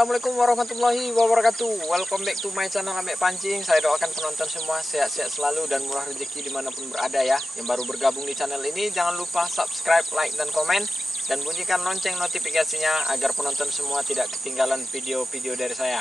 Assalamualaikum warahmatullahi wabarakatuh. Welcome back to my channel Ambek Pancing. Saya doakan penonton semua sehat-sehat selalu dan murah rezeki di mana pun berada ya. Yang baru bergabung di channel ini Jangan lupa subscribe, like, dan komen. Dan bunyikan lonceng notifikasinya Agar penonton semua tidak ketinggalan video-video dari saya.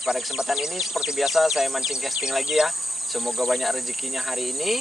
Pada kesempatan ini seperti biasa saya mancing casting lagi ya. Semoga banyak rezekinya hari ini.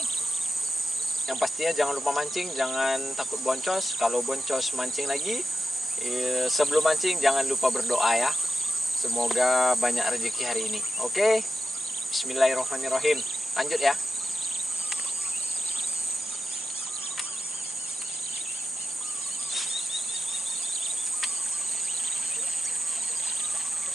Yang pastinya jangan lupa mancing. Jangan takut boncos. Kalau boncos mancing lagi Eh, sebelum mancing jangan lupa berdoa ya. Semoga banyak rezeki hari ini. Oke. Bismillahirrahmanirrahim. Lanjut ya.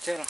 Mocel.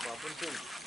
Walaupun tuh. Oke.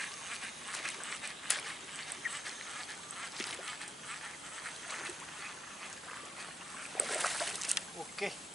Alhamdulillah.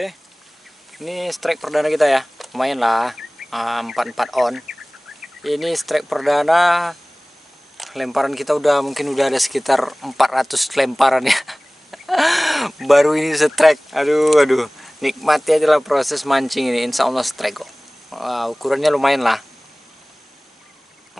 Oke. Ini strike perdana kita ya. Lumayan lah. Ah, 44 on. Ini strike perdana lemparan kita udah mungkin udah ada sekitar 400 lemparan ya. Baru ini strike. Aduh, aduh. Nikmati aja lah proses mancing ini. Insya Allah strike kok. Ukurannya lumayan lah.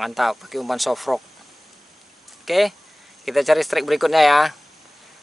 Mantap, pakai umpan soft rock. Oke, kita cari strike berikutnya ya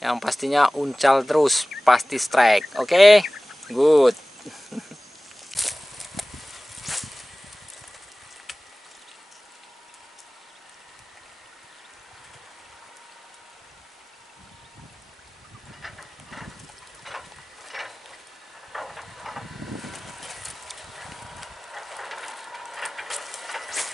yang pastinya uncal terus pasti strike oke okay? Good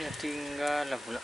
grip-gripnya tinggal lah pula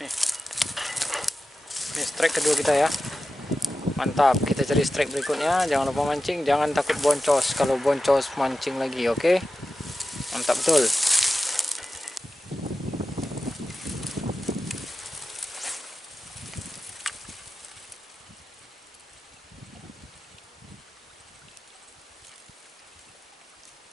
nih. Ini strike kedua kita ya. Mantap kita cari strike berikutnya. Jangan lupa mancing jangan takut boncos. Kalau boncos mancing lagi oke? Mantap betul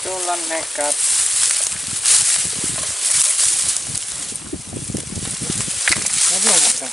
tulan nekat Belum ada.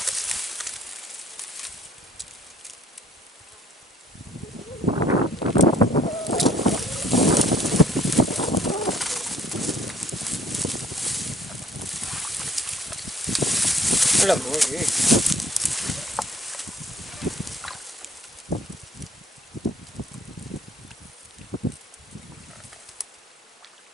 Belum boleh.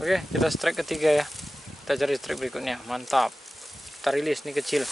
Oke, kita strike ketiga ya. Kita cari strike berikutnya. Mantap. Kita rilis nih kecil.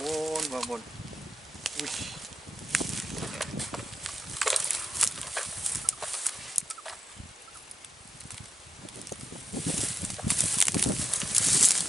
Babon, babon. Wih.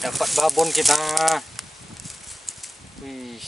Dapat babon kita. Wih.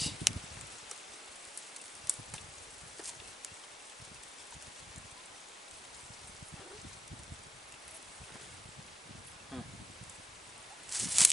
Hmm.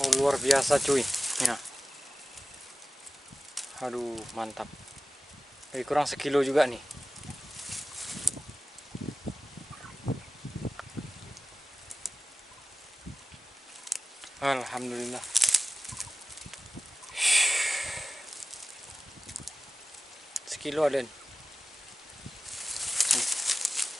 Oh luar biasa cuy. Ya. Aduh, mantap. Lebih kurang sekilo juga nih. Alhamdulillah. Sekilo ada.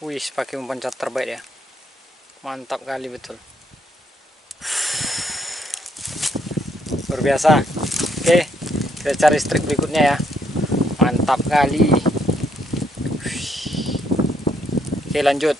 Wih, pakai umpan cat terbaik ya. Mantap kali betul. Luar biasa. Oke kita cari strik berikutnya ya mantap kali oke lanjut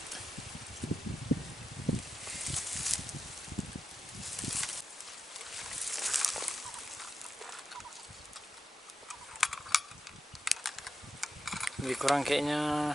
lebih kurang kayaknya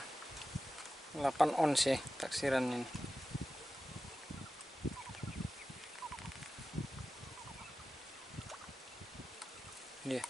8 ons ya taksiran ini. Dia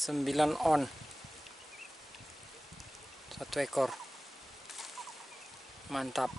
9 on. Satu ekor. Mantap.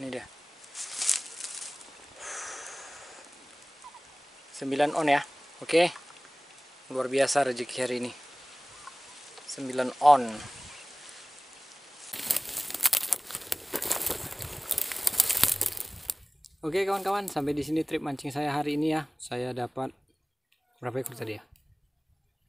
Ini dia. 9 on ya. Oke luar biasa rezeki hari ini 9 on Oke kawan-kawan, sampai di sini trip mancing saya hari ini ya. Saya dapat berapa ekor tadi ya?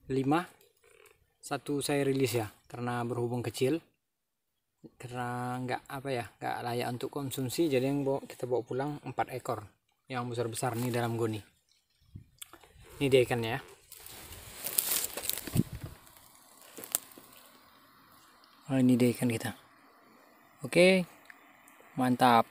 5. Satu saya rilis ya, karena berhubung kecil. Karena nggak apa ya, nggak layak untuk konsumsi, jadi yang bawa, kita bawa pulang 4 ekor. Yang besar-besar nih dalam goni. Ini dia ikannya ya. Oh, ini dia ikan kita. Oke. Mantap.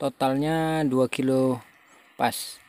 Totalnya 2 kilo pas.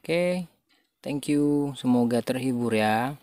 Oke thank you. Semoga terhibur ya.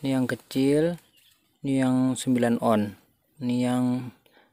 Ini yang kecil ini yang 9 on. Ini yang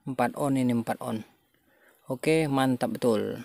4 on ini 4 on. Oke mantap betul.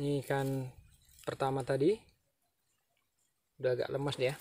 Ini ikan pertama tadi. Udah agak lemas dia.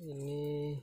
Ini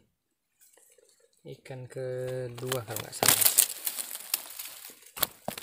ikan kedua kalau nggak salah.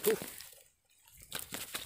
Tuh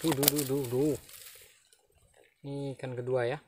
tuh duh, duh, duh, duh. ini ikan kedua ya.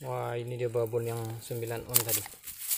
Wah ini dia babon yang 9 on tadi.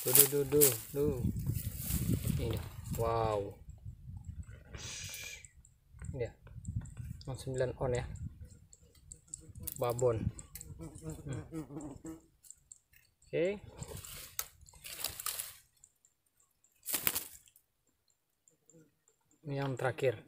Tuh duh, duh, duh, duh. ini dia. Wow ini dia yang 9 on ya. Babon. Hmm. oke. Okay. ini yang terakhir.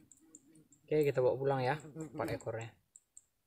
Oke kita bawa pulang ya empat ekornya.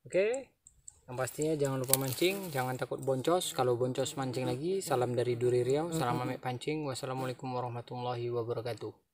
Oke. Yang pastinya jangan lupa mancing jangan takut boncos. Kalau boncos mancing lagi salam dari Duri Riau salam amek pancing. Wassalamualaikum warahmatullahi wabarakatuh